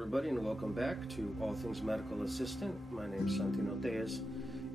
everybody, and welcome back to All Things Medical Assistant. My name is Santino Diaz,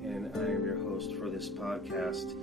and I am your host for this podcast.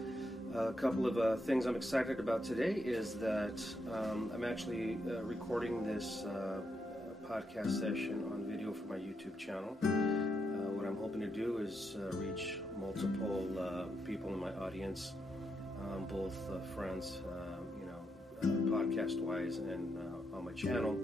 A couple of uh, things I'm excited about today is that um, I'm actually uh, recording this uh, podcast session on video for my YouTube channel. Uh, what I'm hoping to do is uh, reach multiple people in my audience, um, both friends, you know, podcast-wise, and on my channel.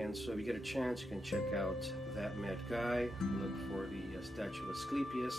And so if you get a chance, you can check out That Mad Guy, look for the uh, statue of Asclepius,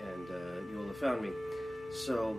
and uh, you will have found me. So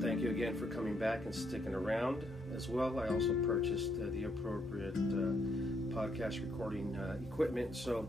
thank you again for coming back and sticking around as well. I also purchased uh, the appropriate uh, podcast recording uh, equipment. So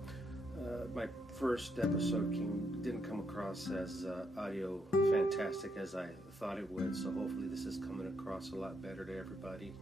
uh, my first episode came, didn't come across as audio fantastic as I thought it would. So hopefully this is coming across a lot better to everybody.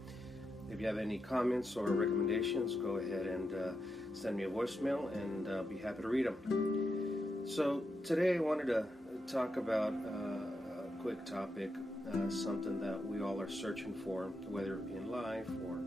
If you have any comments or recommendations, go ahead and uh, send me a voicemail and I'll be happy to read them. So, today I wanted to talk about uh, a quick topic, uh, something that we all are searching for, whether it be in life or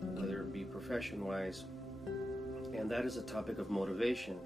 whether it be profession wise, and that is the topic of motivation.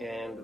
And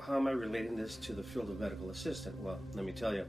how am I relating this to the field of medical assistant? Well, let me tell you.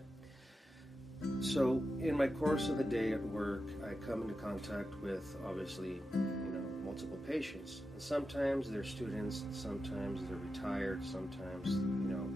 So, in my course of the day at work, I come into contact with obviously, you know, multiple patients. And sometimes they're students, sometimes they're retired, sometimes, you know,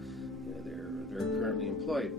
they're they're currently employed.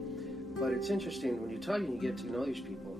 But it's interesting when you talk and you get to know these people,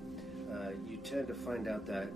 uh, you tend to find out that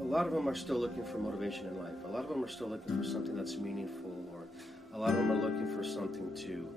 a lot of them are still looking for motivation in life. A lot of them are still looking for something that's meaningful, or a lot of them are looking for something to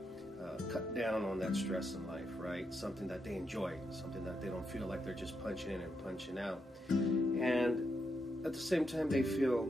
uh, cut down on that stress in life, right? Something that they enjoy, something that they don't feel like they're just punching in and punching out. And at the same time, they feel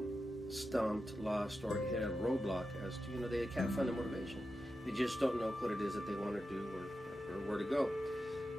stumped, lost, or hit a roadblock as to, you know, they can't find the motivation. They just don't know what it is that they want to do or, or where to go.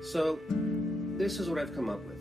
So, this is what I've come up with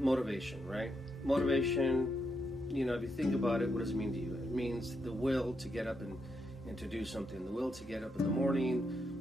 motivation, right? Motivation, you know, if you think about it, what does it mean to you? It means the will to get up and, and to do something, the will to get up in the morning,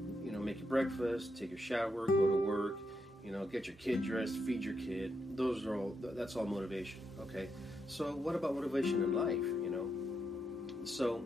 know, make your breakfast, take your shower, go to work, you know, get your kid dressed, feed your kid. Those are all, that's all motivation, okay? So, what about motivation in life, you know? So,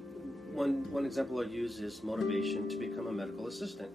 one, one example I'll use is motivation to become a medical assistant.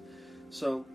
So,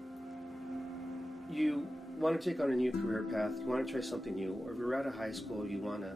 you want to take on a new career path, you want to try something new, or if you're out of high school, you want to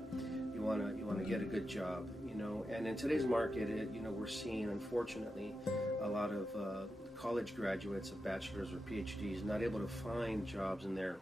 you want to you want to get a good job, know. And in today's market, it, you know, we're seeing unfortunately a lot of uh, college graduates of bachelor's or PhDs not able to find jobs in their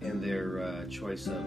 in their uh, choice of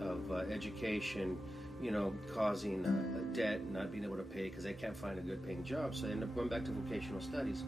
of uh, education, you know, causing a debt, not being able to pay because they can't find a good paying job, so they end up going back to vocational studies.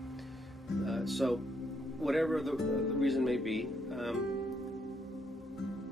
Uh, so, whatever the, the, reason may be, um,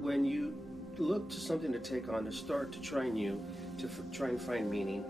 when you look to something to take on, to start to try new, to f- try and find meaning,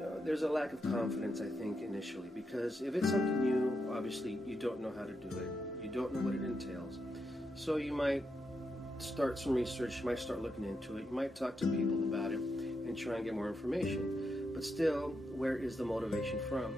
uh, there's a lack of confidence, I think, initially, because if it's something new, obviously you don't know how to do it, you don't know what it entails. So you might start some research, you might start looking into it, you might talk to people about it and try and get more information. But still, where is the motivation from?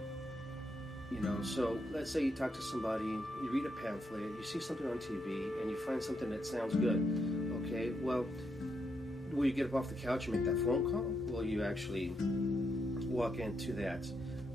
You know, so let's say you talk to somebody, you read a pamphlet, you see something on TV, and you find something that sounds good. Okay, well, will you get up off the couch and make that phone call? Will you actually walk into that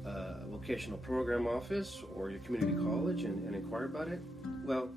uh, vocational program office or your community college and, and inquire about it, well,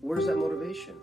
where's that motivation?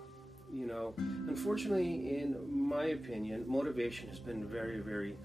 You know, unfortunately, in my opinion, motivation has been very, very,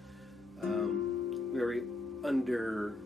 um, very under,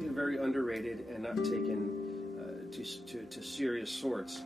very underrated and not taken uh, to, to, to serious sorts.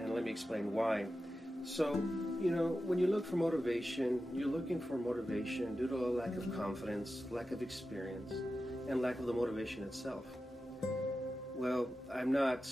And let me explain why. So, you know, when you look for motivation, you're looking for motivation due to a lack of confidence, lack of experience, and lack of the motivation itself. Well, I'm not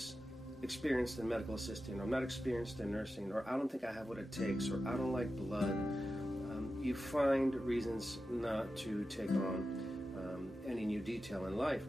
experienced in medical assisting, I'm not experienced in nursing, or I don't think I have what it takes, or I don't like blood. Um, you find reasons not to take on um, any new detail in life.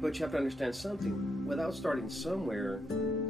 But you have to understand something. Without starting somewhere,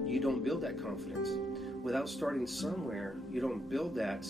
you don't build that confidence without starting somewhere, you don't build that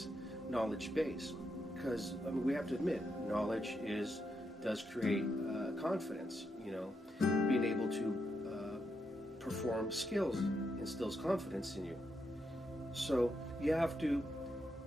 knowledge base. Because I mean, we have to admit, knowledge is does create uh, confidence. You know, being able to uh, perform skills instills confidence in you. So you have to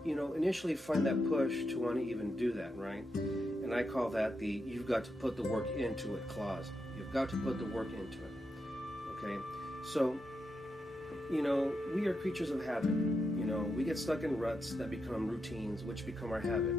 you know, initially find that push to want to even do that, right? And I call that the you've got to put the work into it clause. You've got to put the work into it. Okay? So, you know, we are creatures of habit. You know, we get stuck in ruts that become routines, which become our habit.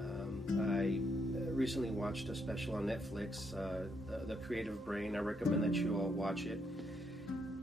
Um, I recently watched a special on Netflix, uh, the, the Creative Brain. I recommend that you all watch it.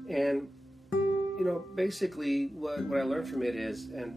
And, you know, basically what, what I learned from it is, and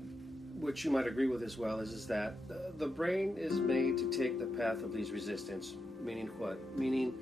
which you might agree with as well, is, is that the, the brain is made to take the path of least resistance. Meaning what? Meaning,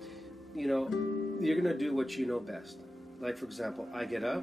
you know, you're going to do what you know best. Like, for example, I get up,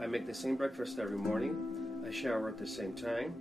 I make the same breakfast every morning, I shower at the same time,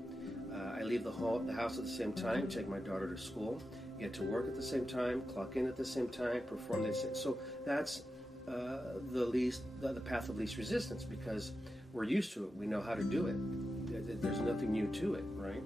uh, I leave the, hall, the house at the same time, take my daughter to school, get to work at the same time, clock in at the same time, perform the same. So that's uh, the least, the, the path of least resistance because we're used to it. We know how to do it. There's nothing new to it, right?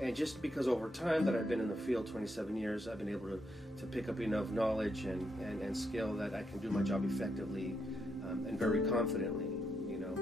And just because over time that I've been in the field 27 years, I've been able to, to pick up enough knowledge and, and, and skill that I can do my job effectively um, and very confidently, you know.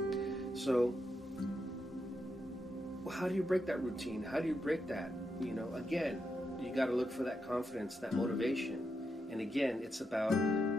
So, how do you break that routine? How do you break that? You know, again, you got to look for that confidence, that motivation. And again, it's about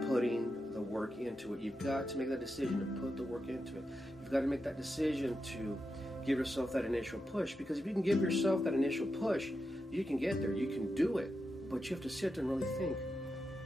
putting the work into it. You've got to make that decision to put the work into it. You've got to make that decision to give yourself that initial push. Because if you can give yourself that initial push, you can get there. You can do it. But you have to sit and really think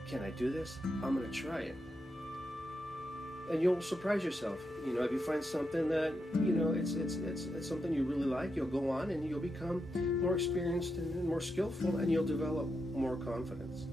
can I do this? I'm going to try it. And you'll surprise yourself. You know, if you find something that you know it's it's it's, it's something you really like, you'll go on and you'll become more experienced and more skillful, and you'll develop more confidence.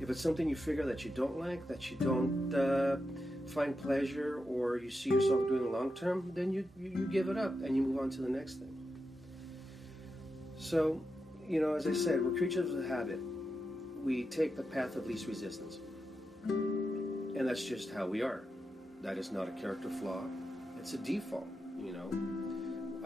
If it's something you figure that you don't like, that you don't uh, find pleasure, or you see yourself doing long term, then you, you, you give it up and you move on to the next thing. So, you know, as I said, we're creatures of habit. We take the path of least resistance. And that's just how we are. That is not a character flaw. It's a default, you know.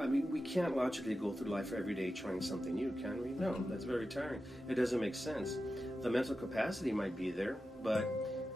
I mean, we can't logically go through life every day trying something new, can we? No, that's very tiring. It doesn't make sense. The mental capacity might be there, but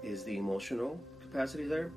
is the emotional capacity there?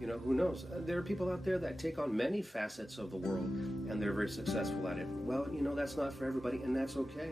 You know, who knows? Uh, there are people out there that take on many facets of the world and they're very successful at it. Well, you know, that's not for everybody, and that's okay.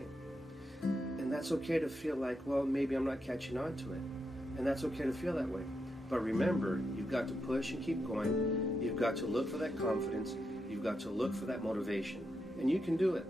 And that's okay to feel like, well, maybe I'm not catching on to it. And that's okay to feel that way. But remember, you've got to push and keep going. You've got to look for that confidence. You've got to look for that motivation. And you can do it.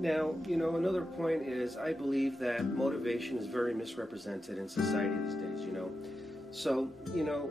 Now, you know, another point is I believe that motivation is very misrepresented in society these days, you know. So, you know,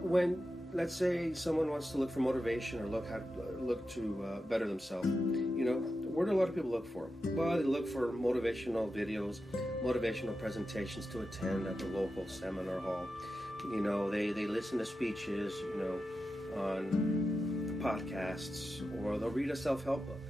when let's say someone wants to look for motivation or look how look to uh, better themselves, you know, where do a lot of people look for? Well, they look for motivational videos, motivational presentations to attend at the local seminar hall. You know, they, they listen to speeches, you know, on podcasts, or they'll read a self-help book.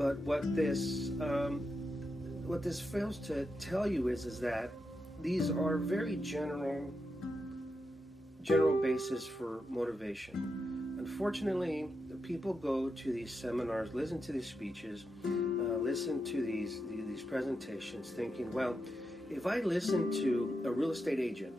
But what this um, what this fails to tell you is is that these are very general general basis for motivation. Unfortunately, the people go to these seminars, listen to these speeches, uh, listen to these these presentations, thinking, well, if I listen to a real estate agent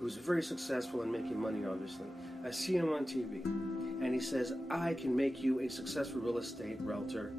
who's very successful in making money, obviously, I see him on TV, and he says, I can make you a successful real estate realtor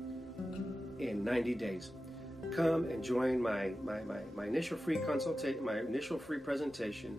in 90 days. Come and join my, my, my, my initial free consultation, my initial free presentation,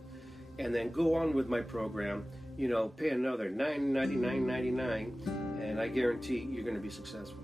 and then go on with my program. You know, pay another $9.99.99, and I guarantee you're going to be successful.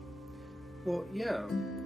Well, yeah,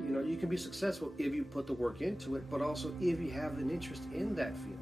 you know, you can be successful if you put the work into it, but also if you have an interest in that field.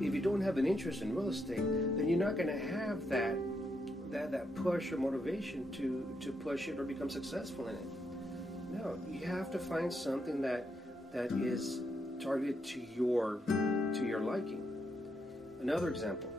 If you don't have an interest in real estate, then you're not going to have that that that push or motivation to to push it or become successful in it. No, you have to find something that that is targeted to your to your liking. Another example.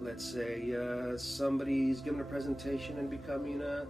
Let's say uh, somebody's giving a presentation and becoming a,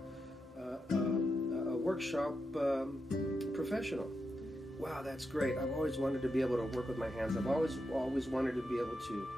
a, a, a workshop um, professional. Wow, that's great. I've always wanted to be able to work with my hands. I've always always wanted to be able to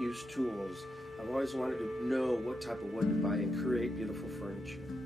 use tools. I've always wanted to know what type of wood to buy and create beautiful furniture.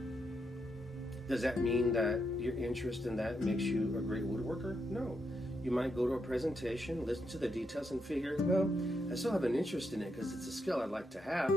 Does that mean that your interest in that makes you a great woodworker? No. You might go to a presentation, listen to the details, and figure, well, I still have an interest in it because it's a skill I'd like to have,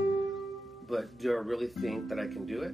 but do I really think that I can do it?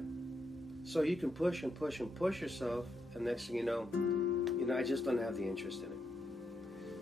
So you can push and push and push yourself, and next thing you know, you know, I just don't have the interest in it.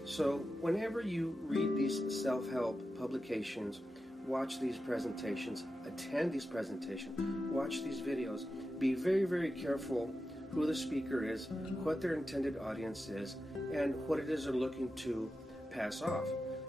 So whenever you read these self-help publications, watch these presentations, attend these presentations, watch these videos, be very, very careful who the speaker is, what their intended audience is, and what it is they're looking to pass off.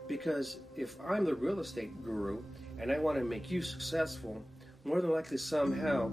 Because if I'm the real estate guru and I want to make you successful, more than likely somehow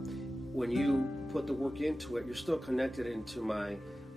when you put the work into it, you're still connected into my,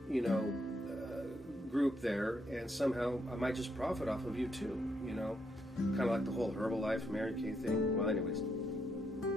you know, uh, group there, and somehow I might just profit off of you too, you know, kind of like the whole Herbalife Mary Kay thing. Well, anyways,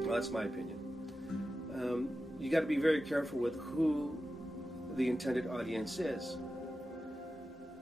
well, that's my opinion. Um, you got to be very careful with who the intended audience is.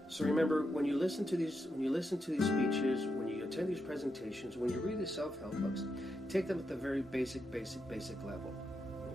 So remember, when you listen to these, when you listen to these speeches, when you attend these presentations, when you read these self-help books, take them at the very basic, basic, basic level.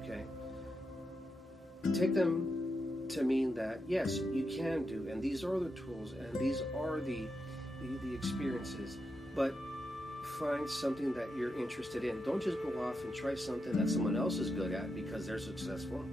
Okay. Take them to mean that yes, you can do, and these are the tools, and these are the the, the experiences, but find something that you're interested in. Don't just go off and try something that someone else is good at because they're successful.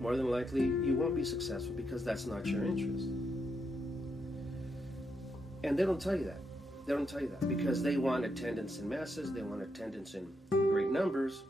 More than likely, you won't be successful because that's not your interest. And they don't tell you that. They don't tell you that because they want attendance in masses, they want attendance in great numbers.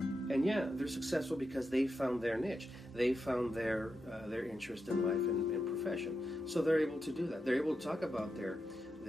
And yeah, they're successful because they found their niche. They found their uh, their interest in life and, and profession. So they're able to do that. They're able to talk about their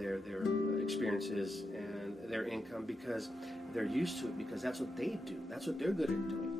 their their experiences and their income because they're used to it because that's what they do. That's what they're good at doing.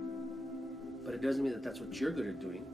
But it doesn't mean that that's what you're good at doing.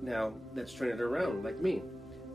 Now, let's turn it around like me.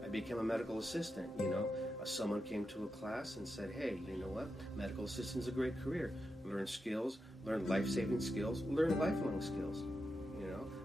I became a medical assistant, you know. Uh, someone came to a class and said, "Hey, you know what? Medical assistant's a great career. Learn skills, learn life-saving skills, learn lifelong skills."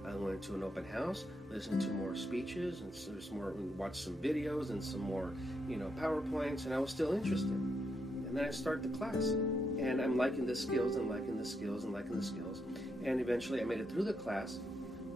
I went to an open house, listened to more speeches, and there's more, watched some videos and some more, you know, PowerPoints, and I was still interested. And then I start the class, and I'm liking the skills and liking the skills and liking the skills. And eventually I made it through the class,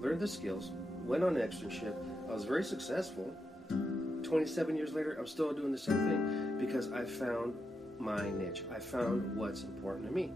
learned the skills, went on an externship. I was very successful. 27 years later, I'm still doing the same thing because I found my niche. I found what's important to me.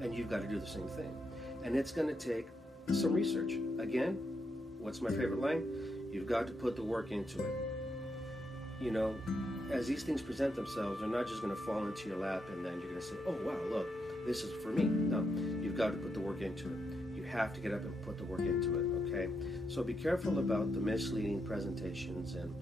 And you've got to do the same thing. And it's going to take some research. Again, what's my favorite line? You've got to put the work into it. You know, as these things present themselves, they're not just going to fall into your lap and then you're going to say, oh, wow, look, this is for me. No, you've got to put the work into it. You have to get up and put the work into it, okay? So be careful about the misleading presentations and,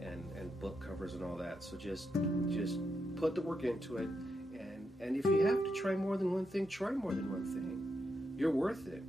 and, and book covers and all that. So just, just put the work into it. And, and if you have to try more than one thing, try more than one thing. You're worth it.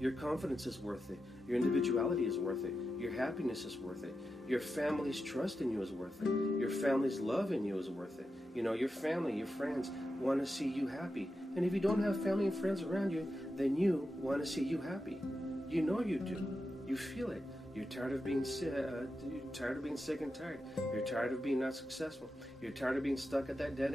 Your confidence is worth it. Your individuality is worth it. Your happiness is worth it. Your family's trust in you is worth it. Your family's love in you is worth it. You know, your family, your friends want to see you happy. And if you don't have family and friends around you, then you want to see you happy. You know you do. You feel it. You're tired of being sick. Uh, tired of being sick and tired. You're tired of being not successful. You're tired of being stuck at that dead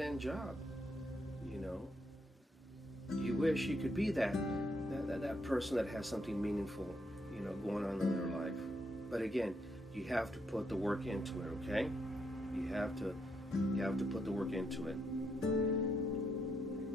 end job. You know. You wish you could be that that, that, person that has something meaningful, you know, going on in their life. But again, you have to put the work into it, okay? You have to you have to put the work into it.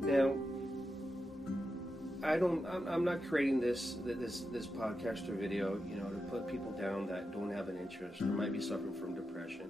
Now, I don't. I'm, I'm, not creating this this this podcast or video, you know, to put people down that don't have an interest or might be suffering from depression.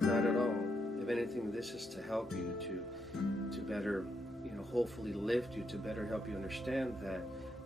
Not at all. If anything, this is to help you to to better, you know, hopefully lift you to better help you understand that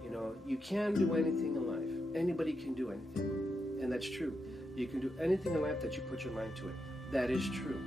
you know, you can do anything in life. Anybody can do anything. And that's true. You can do anything in life that you put your mind to it. That is true.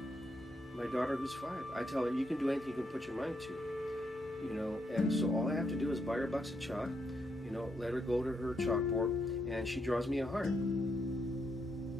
My daughter, who's five, I tell her, you can do anything you can put your mind to. You know, and so all I have to do is buy her a box of chalk, you know, let her go to her chalkboard, and she draws me a heart.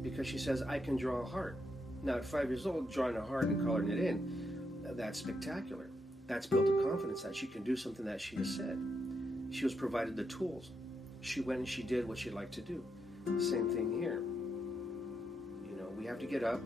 Because she says, I can draw a heart. Now, at five years old, drawing a heart and coloring it in, that's spectacular. That's built a confidence that she can do something that she has said. She was provided the tools. She went and she did what she liked to do. Same thing here. You know, we have to get up,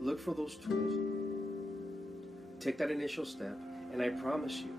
look for those tools, take that initial step, and I promise you,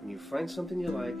when you find something you like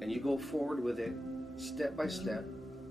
and you go forward with it step by step,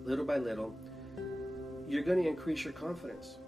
little by little, you're going to increase your confidence.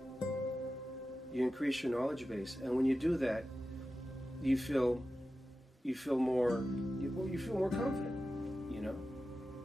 You increase your knowledge base. And when you do that, you feel you feel more you, well, you feel more confident, you know.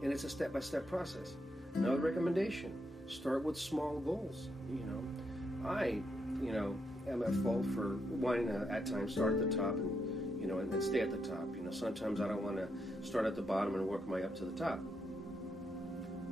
And it's a step by step process. Another recommendation: start with small goals. You know, I you know am at fault for wanting to at times start at the top and you know and, and stay at the top. You know, sometimes I don't want to start at the bottom and work my up to the top.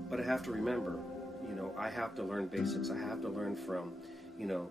But I have to remember, you know, I have to learn basics. I have to learn from, you know,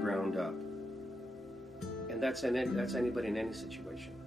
ground up. And that's any, that's anybody in any situation.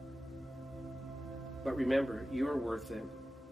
But remember, you're worth it.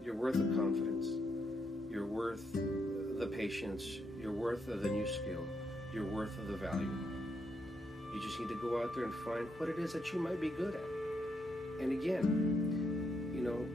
You're worth the confidence. You're worth the patience. You're worth the new skill. You're worth the value. You just need to go out there and find what it is that you might be good at. And again, you know,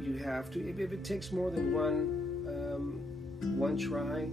you have to. If, if it takes more than one um, one try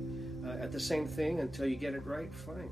uh, at the same thing until you get it right, fine.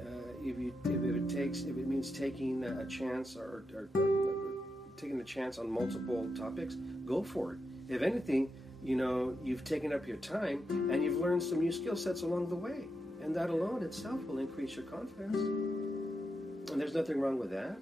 Uh, if you if it takes if it means taking a chance or, or, or taking a chance on multiple topics, go for it. If anything, you know you've taken up your time and you've learned some new skill sets along the way, and that alone itself will increase your confidence. And there's nothing wrong with that.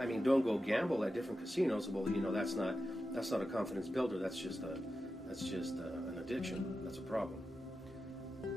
I mean, don't go gamble at different casinos. Well, you know that's not that's not a confidence builder. That's just a that's just a, an addiction. That's a problem.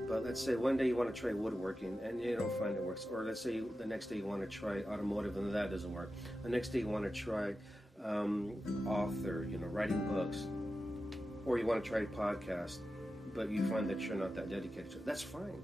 But let's say one day you want to try woodworking and you don't find it works, or let's say the next day you want to try automotive and that doesn't work. The next day you want to try um, author, you know, writing books, or you want to try a podcast, but you find that you're not that dedicated to it. That's fine.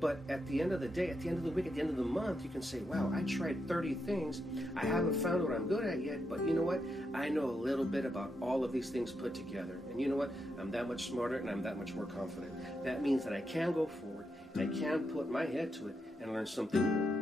But at the end of the day, at the end of the week, at the end of the month, you can say, wow, I tried 30 things. I haven't found what I'm good at yet, but you know what? I know a little bit about all of these things put together. And you know what? I'm that much smarter and I'm that much more confident. That means that I can go forward and I can put my head to it and learn something new.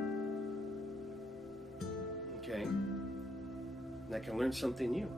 Okay? And I can learn something new.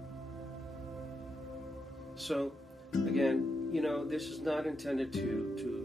So, again, you know, this is not intended to, to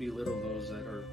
belittle those that are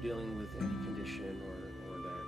dealing with any condition or, or that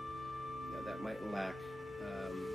you know, that might lack um,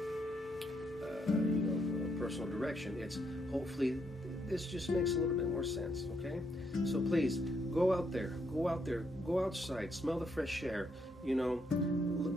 uh, you know personal direction. It's hopefully this just makes a little bit more sense. Okay, so please go out there, go out there, go outside, smell the fresh air. You know,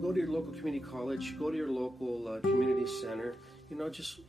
go to your local community college, go to your local uh, community center. You know, just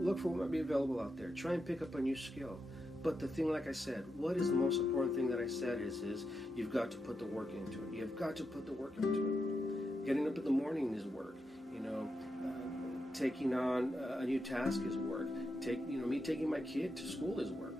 look for what might be available out there. Try and pick up a new skill. But the thing, like I said, what is the most important thing that I said is, is you've got to put the work into it. You've got to put the work into it. Getting up in the morning is work. You know, uh, taking on a new task is work. Take, you know, me taking my kid to school is work.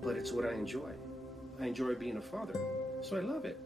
But it's what I enjoy. I enjoy being a father, so I love it.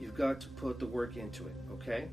You've got to put the work into it, okay?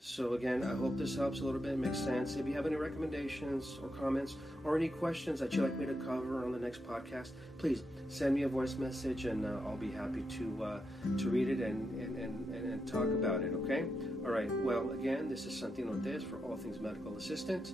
So again, I hope this helps a little bit, makes sense. If you have any recommendations or comments or any questions that you'd like me to cover on the next podcast, please send me a voice message and uh, I'll be happy to uh, to read it and, and, and, and, talk about it, okay? All right, well, again, this is Santino Diaz for All Things Medical Assistant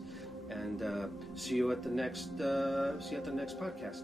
and uh, see you at the next uh, see you at the next podcast.